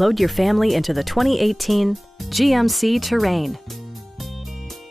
Load your family into the 2018 GMC Terrain.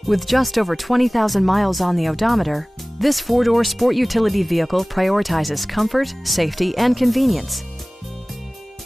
With just over 20,000 miles on the odometer, this four-door sport utility vehicle prioritizes comfort, safety, and convenience.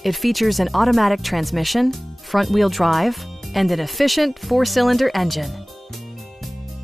It features an automatic transmission, front-wheel drive, and an efficient four-cylinder engine.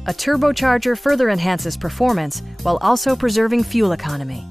A turbocharger further enhances performance while also preserving fuel economy.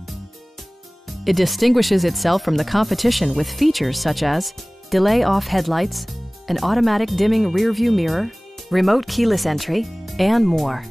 It distinguishes itself from the competition with features such as delay off headlights, an automatic dimming rearview mirror, remote keyless entry, and more.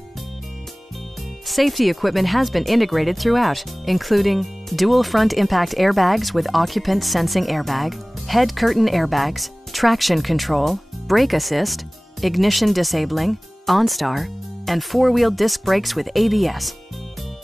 Safety equipment has been integrated throughout, including dual front impact airbags with occupant sensing airbag, head curtain airbags, traction control, brake assist, ignition disabling, OnStar, and four-wheel disc brakes with ABS.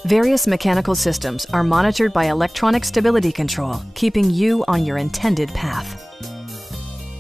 Various mechanical systems are monitored by electronic stability control, keeping you on your intended path.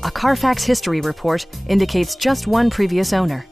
A Carfax history report indicates just one previous owner.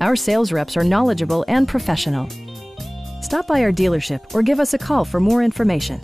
Our sales reps are knowledgeable and professional. Stop by our dealership or give us a call for more information.